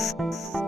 you